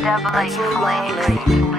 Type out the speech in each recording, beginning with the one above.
double.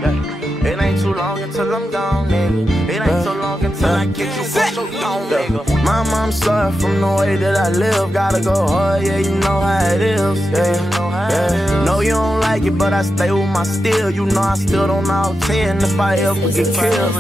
It ain't too long until I'm gone, nigga. It ain't so long until I get you for your gone, nigga. My mom sorry from the way that I live. Gotta go hard, yeah, you know how it is. Yeah, yeah. Know you don't like it, but I stay with my steel. You know I still don't know 10 if I ever get killed.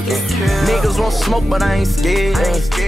Niggas won't smoke, but I ain't scared.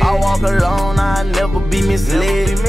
I walk alone, I never be misled.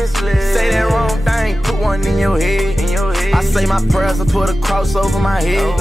Say my prayers and put a cross over my head.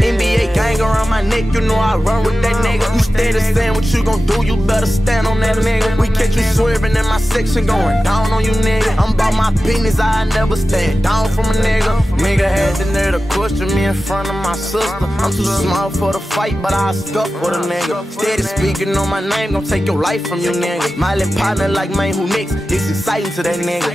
NBA gang around my neck, you know I run with that nigga. You steady saying what you gon' do, you better stand on that nigga. We catch you swerving in my section, going down on you, nigga. I'm about my business, I never stand down from a nigga. Nigga had the nerve to question me in front of my sister. I'm too small for the fight, but I stuck for the nigga. Steady speaking on my name, gon' take your life from you, nigga. My lip partner like man who next, it's exciting to that nigga.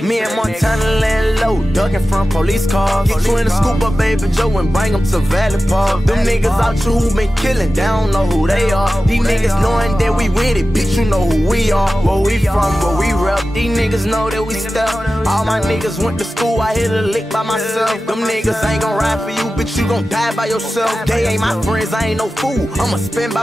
Me and Montana laying low, ducking from police cars. You scoop up, baby Joe, and bring them to Valley Park. Them niggas out you who been killing, they don't know who they are. These niggas knowing that we with it, bitch, you know who we are. Where we from, where we rep. These niggas know that we step. All my niggas went to school, I hit a lick by myself. Them niggas ain't gon' ride for you, bitch, you gon' die by yourself. They ain't my friends, I ain't no fool. I'ma spend by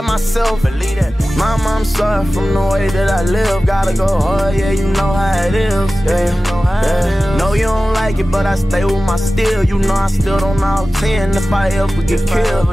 myself. Believe that. My mom sorry from the way that I live. Gotta go hard, yeah, you know how it is. Yeah, yeah. Know you don't like it, but I stay with my steel. You know I still don't know 10 if I ever get killed.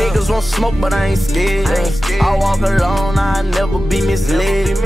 Niggas won't smoke, but I ain't scared. I walk alone, I never be misled.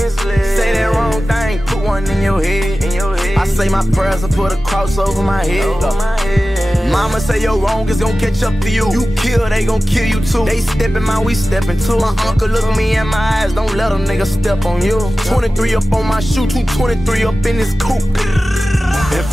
Say that wrong thing, put one in your head. In your head. I say my prayers and put a cross over my head. Mama say your wrong is gon' catch up to you. You kill, they gon' kill you too. They steppin' my, we steppin' too. My uncle look me in my eyes, don't let a nigga step on you. 23 up on my shoe, 223 up in this coupe.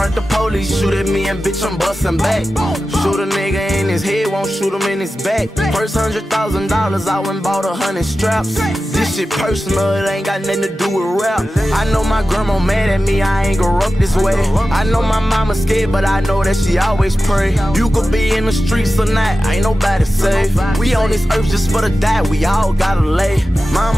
Front the police, shoot at me and bitch, I'm bustin' back. Shoot a nigga in his head, won't shoot him in his back. First hundred thousand dollars, I went bought a hundred straps. This shit personal, it ain't got nothing to do with rap. I know my grandma mad at me, I ain't grew up this way. I know my mama scared, but I know that she always pray. You could be in the streets or not, ain't nobody safe. We on this earth just for the die, we all gotta lay. My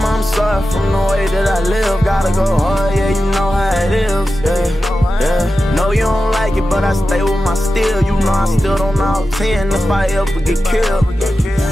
mom sorry from the way that I live, gotta go hard, yeah, you know how it is. Stay with my steel. You know I still don't know 10 if I ever get killed.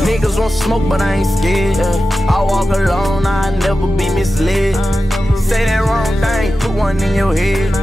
Niggas won't smoke, but I ain't scared. I walk alone, I never be misled. Say that wrong thing, put one in your head.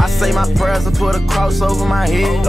I say my prayers and put a cross over my head.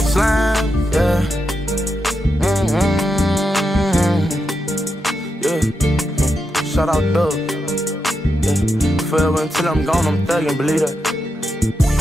Slime, yeah. Mm-hmm. Yeah. Shout out Doug. Yeah. Forever until I'm gone, I'm thuggin', believe that.